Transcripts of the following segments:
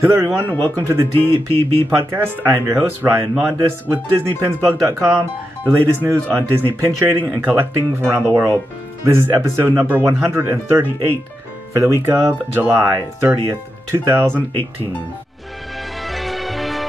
Hello, everyone. Welcome to the DPB podcast. I am your host, Ryan Mondis, with DisneyPinsBlog.com, the latest news on Disney pin trading and collecting from around the world. This is episode number 138 for the week of July 30th, 2018.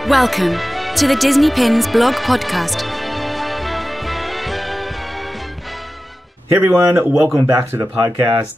Welcome to the Disney Pins blog podcast. Hey, everyone. Welcome back to the podcast.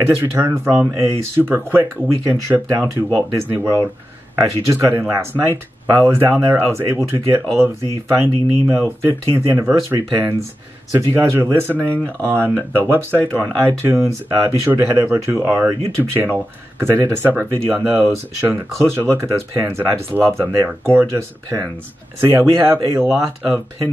I just returned from a super quick weekend trip down to Walt Disney World. I actually just got in last night. While I was down there, I was able to get all of the Finding Nemo 15th anniversary pins. So if you guys are listening on the website or on iTunes, uh, be sure to head over to our YouTube channel because I did a separate video on those showing a closer look at those pins, and I just love them. They are gorgeous pins. So yeah, we have a lot of pin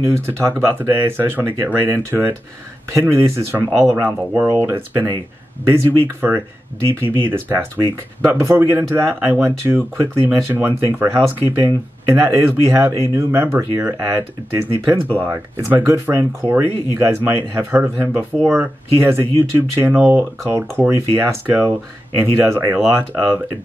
news to talk about today, so I just want to get right into it. Pin releases from all around the world. It's been a busy week for DPB this past week. But before we get into that, I want to quickly mention one thing for housekeeping, and that is we have a new member here at Disney Pins Blog. It's my good friend Corey. You guys might have heard of him before. He has a YouTube channel called Corey Fiasco, and he does a lot of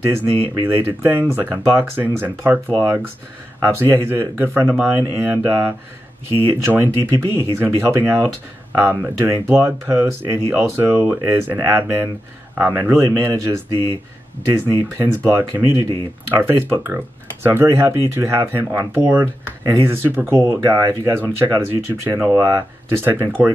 Disney related things like unboxings and park vlogs. Uh, so, yeah, he's a good friend of mine, and uh, he joined DPB. He's going to be helping out um, doing blog posts, and he also is an admin um, and really manages the Disney Pins blog community, our Facebook group. So I'm very happy to have him on board, and he's a super cool guy. If you guys want to check out his YouTube channel, uh, just type in Corey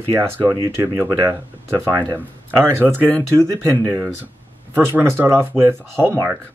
Fiasco on YouTube, and you'll be able to, to find him. All right, so let's get into the pin news. First, we're going to start off with Hallmark.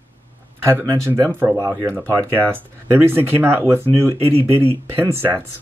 I haven't mentioned them for a while here in the podcast. They recently came out with new itty bitty pin sets.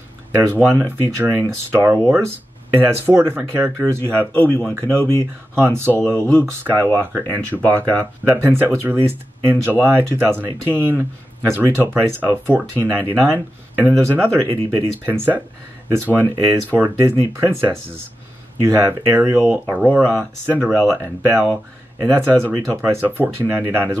There's one featuring Star Wars, it has four different characters. You have Obi Wan Kenobi, Han Solo, Luke Skywalker, and Chewbacca. That pin set was released in July 2018. Has a retail price of $14.99. And then there's another Itty Bitties pin set. This one is for Disney princesses. You have Ariel, Aurora, Cinderella, and Belle. And that has a retail price of $14.99 as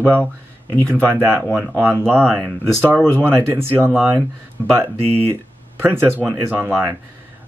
well. And you can find that one online. The Star Wars one I didn't see online, but the Princess one is online.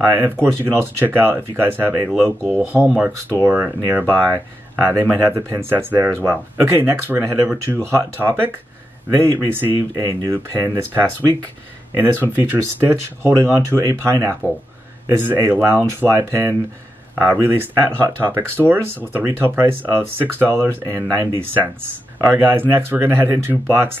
Uh, and of course, you can also check out if you guys have a local Hallmark store nearby. Uh, they might have the pin sets there as well. Okay, next we're going to head over to Hot Topic. They received a new pin this past week, and this one features Stitch holding onto a pineapple. This is a Loungefly pin uh, released at Hot Topic stores with a retail price of $6.90. All right, guys, next we're going to head into Box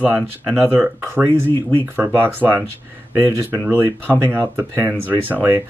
Lunch. Another crazy week for Box Lunch. They have just been really pumping out the pins recently.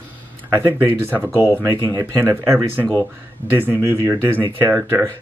I think they just have a goal of making a pin of every single Disney movie or Disney character.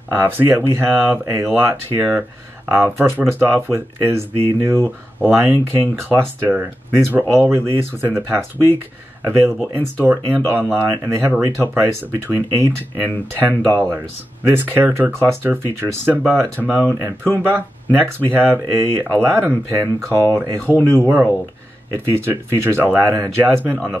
Uh, so yeah, we have a lot here. Uh, first, we're going to start off with is the new Lion King cluster. These were all released within the past week, available in store and online, and they have a retail price of between eight and ten dollars. This character cluster features Simba, Timon, and Pumbaa. Next, we have a Aladdin pin called A Whole New World. It feature, features Aladdin and Jasmine on the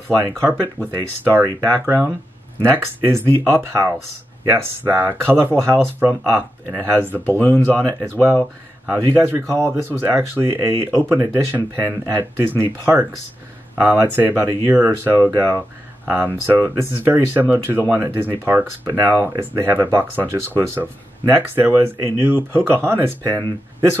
flying carpet with a starry background. Next is the Up House. Yes, the colorful house from Up, and it has the balloons on it as well. Uh, if you guys recall, this was actually a open edition pin at Disney parks. Um, I'd say about a year or so ago. Um, so this is very similar to the one at Disney parks, but now they have a box lunch exclusive. Next, there was a new Pocahontas pin. This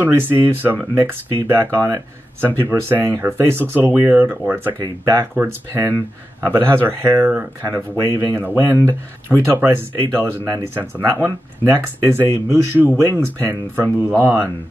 one received some mixed feedback on it. Some people are saying her face looks a little weird, or it's like a backwards pin, uh, but it has her hair kind of waving in the wind. Retail price is $8.90 on that one. Next is a Mushu Wings pin from Mulan.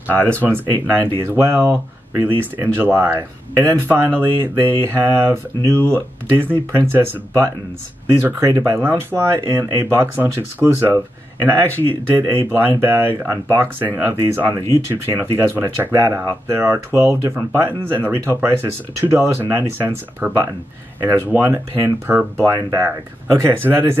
Uh, this one's $8.90 as well, released in July. And then finally, they have new Disney Princess buttons. These are created by Loungefly in a Box Lunch exclusive. And I actually did a blind bag unboxing of these on the YouTube channel if you guys want to check that out. There are 12 different buttons, and the retail price is $2.90 per button. And there's one pin per blind bag. Okay, so that is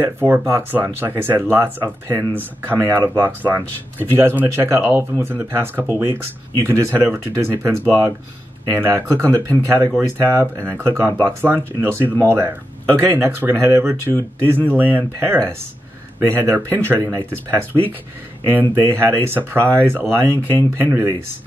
it for Box Lunch. Like I said, lots of pins coming out of Box Lunch. If you guys want to check out all of them within the past couple weeks, you can just head over to Disney Pins blog and uh, click on the pin categories tab and then click on Box Lunch, and you'll see them all there. Okay, next we're to head over to Disneyland Paris. They had their pin trading night this past week, and they had a surprise Lion King pin release.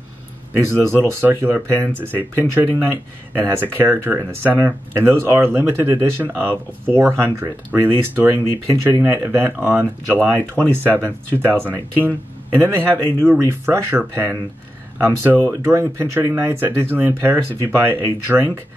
These are those little circular pins. It's a pin trading night and has a character in the center. And those are limited edition of 400, released during the pin trading night event on July 27th, 2018. And then they have a new refresher pin. Um, so during pin trading nights at Disneyland Paris, if you buy a drink,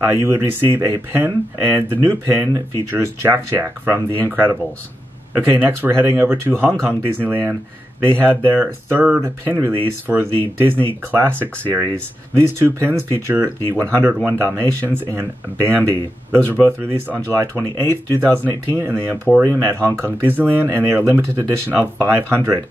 uh, you would receive a pin, and the new pin features Jack Jack from The Incredibles. Okay, next we're heading over to Hong Kong Disneyland. They had their third pin release for the Disney Classic series. These two pins feature the 101 Dalmatians and Bambi. Those were both released on July 28th, 2018 in the Emporium at Hong Kong Disneyland, and they are limited edition of 500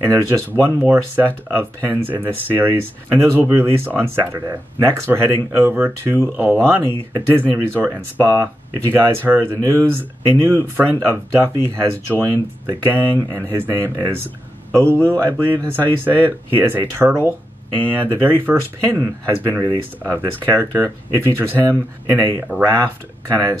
and there's just one more set of pins in this series, and those will be released on Saturday. Next, we're heading over to Aulani, a Disney resort and spa. If you guys heard the news, a new friend of Duffy has joined the gang, and his name is Olu, I believe is how you say it. He is a turtle, and the very first pin has been released of this character. It features him in a raft, kind of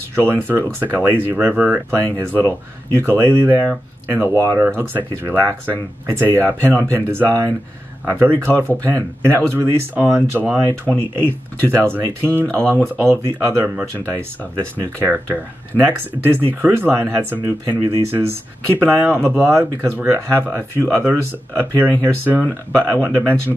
strolling through. It looks like a lazy river, playing his little ukulele there in the water. Looks like he's relaxing. It's a uh, pin on pin design. A very colorful pin. And that was released on July 28th, 2018, along with all of the other merchandise of this new character. Next, Disney Cruise Line had some new pin releases. Keep an eye out on the blog because we're going to have a few others appearing here soon, but I wanted to mention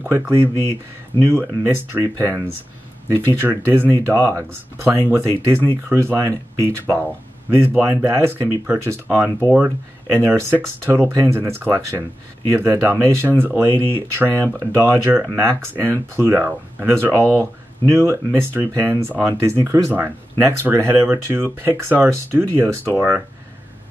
quickly the new mystery pins. They feature Disney dogs playing with a Disney Cruise Line beach ball. These blind bags can be purchased on board, and there are six total pins in this collection. You have the Dalmatians, Lady, Tramp, Dodger, Max, and Pluto. And those are all new mystery pins on Disney Cruise Line. Next, we're going to head over to Pixar Studio Store.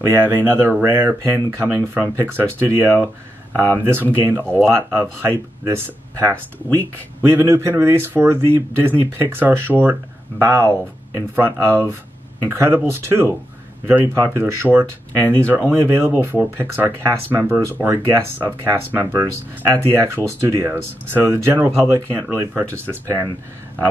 We have another rare pin coming from Pixar Studio. Um, this one gained a lot of hype this past week. We have a new pin release for the Disney Pixar short Bao in front of Incredibles 2, very popular short, and these are only available for Pixar cast members or guests of cast members at the actual studios. So the general public can't really purchase this pin, uh,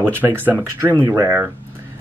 which makes them extremely rare.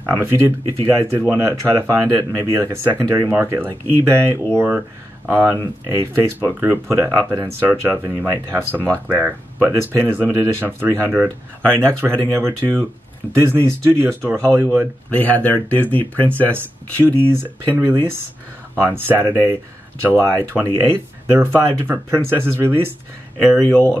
Um, if you did, if you guys did want to try to find it, maybe like a secondary market like eBay or on a Facebook group, put it up and in search of, and you might have some luck there. But this pin is limited edition of 300. All right, next we're heading over to Disney Studio Store Hollywood. They had their Disney Princess Cuties pin release on Saturday, July 28th. There were five different princesses released Ariel,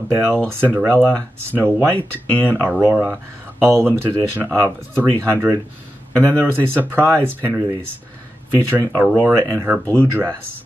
Belle, Cinderella, Snow White, and Aurora, all limited edition of 300. And then there was a surprise pin release featuring Aurora in her blue dress.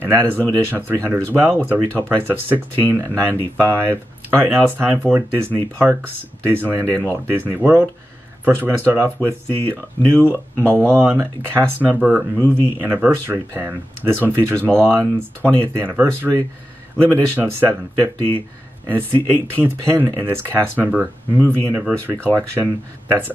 And that is limited edition of 300 as well, with a retail price of $16.95. All right, now it's time for Disney Parks, Disneyland and Walt Disney World. First, we're going to start off with the new Mulan cast member movie anniversary pin. This one features Mulan's 20th anniversary, limited edition of 750, and it's the 18th pin in this cast member movie anniversary collection that's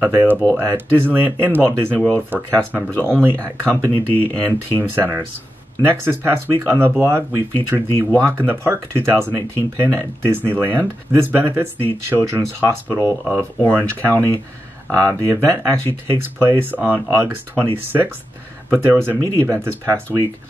available at Disneyland and Walt Disney World for cast members only at Company D and Team Centers. Next, this past week on the blog, we featured the Walk in the Park 2018 pin at Disneyland. This benefits the Children's Hospital of Orange County. Uh, the event actually takes place on August 26th, but there was a media event this past week,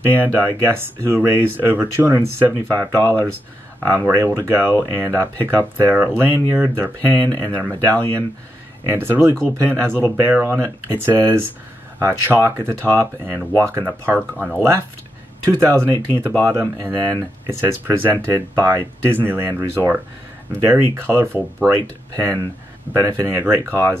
and uh, guests who raised over $275 um, were able to go and uh, pick up their lanyard, their pin, and their medallion. And it's a really cool pin, it has a little bear on it. It says, uh, CHOC at the top and walk in the park on the left. 2018 at the bottom and then it says presented by disneyland resort. Very colorful bright pin benefiting a great cause.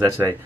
That's a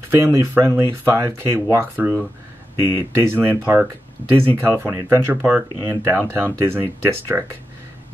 family friendly 5k walk through the disneyland park disney california adventure park and downtown disney district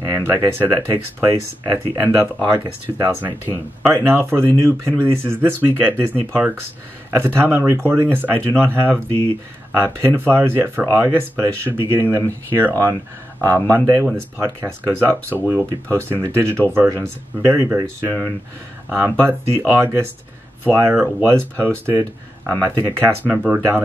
and like I said, that takes place at the end of August 2018. All right, now for the new pin releases this week at Disney Parks. At the time I'm recording this, I do not have the uh, pin flyers yet for August, but I should be getting them here on uh, Monday when this podcast goes up. So we will be posting the digital versions very, very soon. Um, but the August flyer was posted. Um, I think a cast member down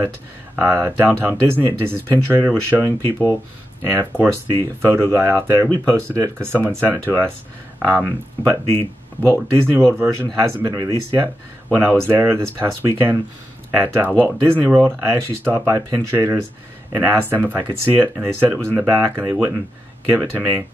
at uh, downtown Disney at Disney's Pin Trader was showing people and of course the photo guy out there. We posted it because someone sent it to us. Um, but the Walt Disney World version hasn't been released yet. When I was there this past weekend at uh, Walt Disney World, I actually stopped by Pin Traders and asked them if I could see it, and they said it was in the back, and they wouldn't give it to me.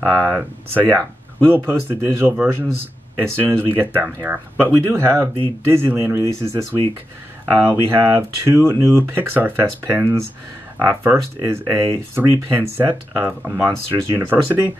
Uh, so yeah, we will post the digital versions as soon as we get them here. But we do have the Disneyland releases this week. Uh, we have two new Pixar Fest pins. Uh, first is a three pin set of Monsters University.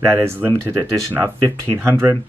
That is limited edition of 1500.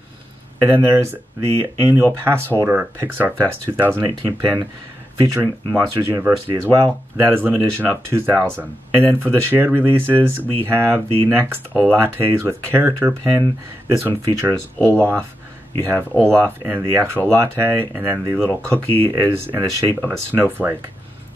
And then there's the annual pass holder Pixar Fest 2018 pin featuring Monsters University as well. That is limited edition of 2000. And then for the shared releases, we have the next Lattes with Character pin. This one features Olaf. You have Olaf in the actual latte, and then the little cookie is in the shape of a snowflake.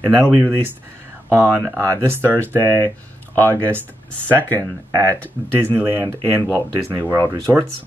And that'll be released on uh, this Thursday, August 2nd at Disneyland and Walt Disney World Resorts.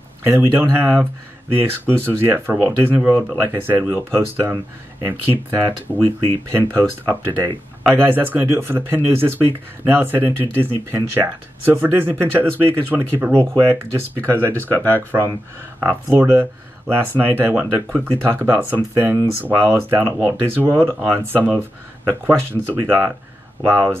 And then we don't have the exclusives yet for Walt Disney World, but like I said, we will post them and keep that weekly pin post up to date. Alright, guys, that's going to do it for the pin news this week. Now let's head into Disney Pin Chat. So, for Disney Pin Chat this week, I just want to keep it real quick just because I just got back from uh, Florida last night. I wanted to quickly talk about some things while I was down at Walt Disney World on some of the questions that we got while I was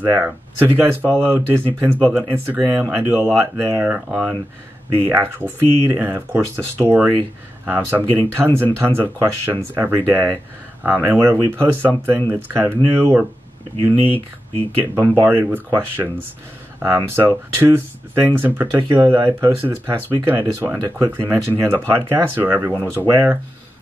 there. So, if you guys follow Disney Pins Blog on Instagram, I do a lot there on the actual feed and, of course, the story. Um, so, I'm getting tons and tons of questions every day. Um, and whenever we post something that's kind of new or unique, we get bombarded with questions. Um, so, two th- things in particular that I posted this past weekend, I just wanted to quickly mention here in the podcast so everyone was aware.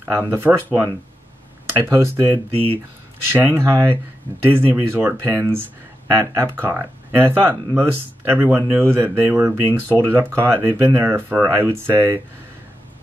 Um, the first one, I posted the Shanghai Disney Resort pins at Epcot. And I thought most everyone knew that they were being sold at Epcot. They've been there for, I would say,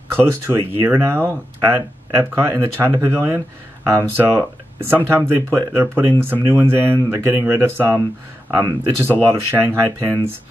close to a year now at Epcot in the China Pavilion. Um, so sometimes they put they're putting some new ones in. They're getting rid of some. Um, it's just a lot of Shanghai pins.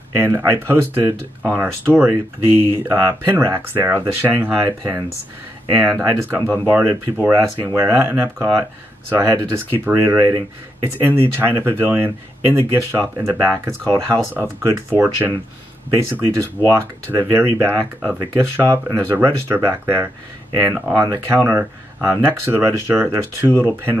And I posted on our story the uh, pin racks there of the Shanghai pins, and I just got bombarded. People were asking where at in Epcot, so I had to just keep reiterating. It's in the China Pavilion, in the gift shop in the back. It's called House of Good Fortune. Basically, just walk to the very back of the gift shop, and there's a register back there. And on the counter um, next to the register, there's two little pin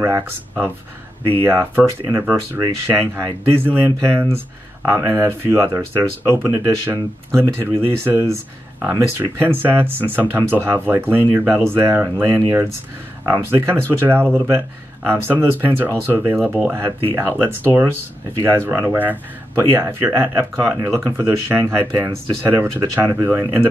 racks of the uh, first anniversary Shanghai Disneyland pins, um, and a few others. There's open edition, limited releases, uh, mystery pin sets, and sometimes they'll have like lanyard battles there and lanyards. Um, so they kind of switch it out a little bit. Um, some of those pins are also available at the outlet stores, if you guys were unaware. But yeah, if you're at Epcot and you're looking for those Shanghai pins, just head over to the China Pavilion in the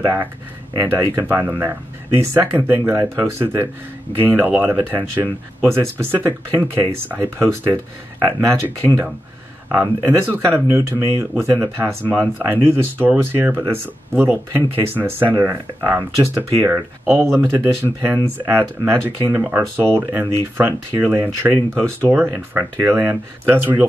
back, and uh, you can find them there. The second thing that I posted that gained a lot of attention was a specific pin case I posted at Magic Kingdom. Um, and this was kind of new to me within the past month. I knew the store was here, but this little pin case in the center um, just appeared. All limited edition pins at Magic Kingdom are sold in the Frontierland Trading Post store in Frontierland. That's where you'll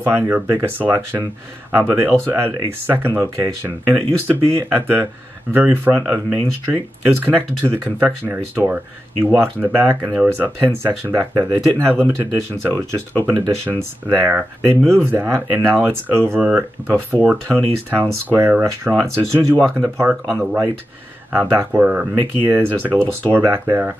find your biggest selection. Uh, but they also added a second location, and it used to be at the very front of Main Street. It was connected to the confectionery store. You walked in the back, and there was a pin section back there. They didn't have limited editions, so it was just open editions there. They moved that, and now it's over before Tony's Town Square restaurant. So as soon as you walk in the park on the right, uh, back where Mickey is. There's like a little store back there.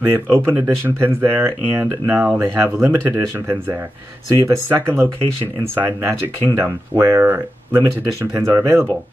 They have open edition pins there, and now they have limited edition pins there. So you have a second location inside Magic Kingdom where limited edition pins are available.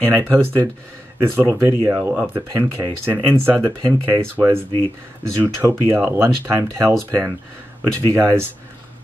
And I posted this little video of the pin case, and inside the pin case was the Zootopia Lunchtime Tales pin, which, if you guys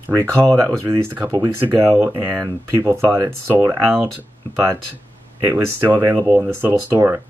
recall, that was released a couple weeks ago, and people thought it sold out, but it was still available in this little store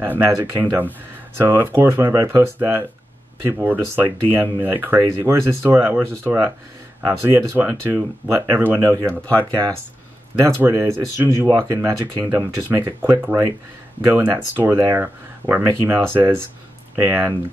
at Magic Kingdom. So, of course, whenever I posted that, people were just like DMing me like crazy. Where's this store at? Where's the store at? Um, so, yeah, just wanted to let everyone know here on the podcast. That's where it is. As soon as you walk in Magic Kingdom, just make a quick right go in that store there where Mickey Mouse is, and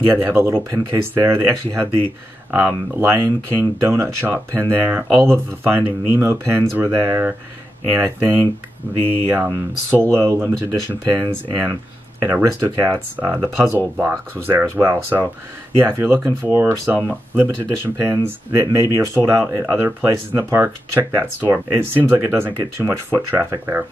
yeah, they have a little pin case there. They actually had the um, Lion King donut shop pin there. All of the Finding Nemo pins were there, and I think the um, Solo limited edition pins and and Aristocats, uh, the puzzle box was there as well. So, yeah, if you're looking for some limited edition pins that maybe are sold out at other places in the park, check that store. It seems like it doesn't get too much foot traffic there.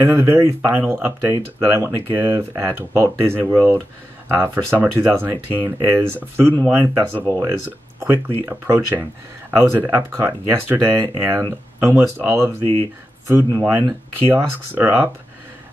And then the very final update that I want to give at Walt Disney World uh, for summer 2018 is Food and Wine Festival is quickly approaching. I was at Epcot yesterday, and almost all of the food and wine kiosks are up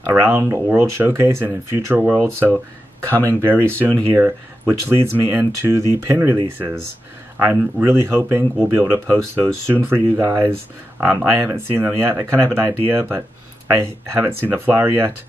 around World Showcase and in future worlds. So coming very soon here, which leads me into the pin releases. I'm really hoping we'll be able to post those soon for you guys. Um, I haven't seen them yet. I kind of have an idea, but I haven't seen the flyer yet.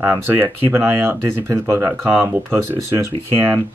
Um, so yeah, keep an eye out. DisneyPinsBlog.com. We'll post it as soon as we can.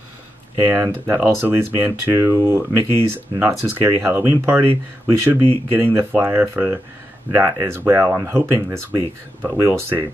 And that also leads me into Mickey's Not So Scary Halloween Party. We should be getting the flyer for that as well. I'm hoping this week, but we will see.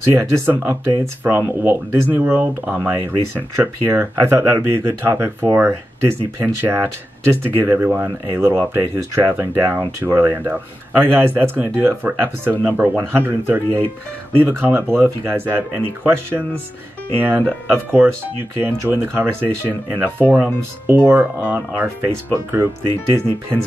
So yeah, just some updates from Walt Disney World on my recent trip here. I thought that would be a good topic for Disney Pin Chat, just to give everyone a little update who's traveling down to Orlando. Alright guys, that's going to do it for episode number 138. Leave a comment below if you guys have any questions. And of course, you can join the conversation in the forums or on our Facebook group, the Disney Pins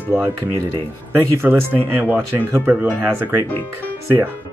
Blog community. Thank you for listening and watching. Hope everyone has a great week. See ya.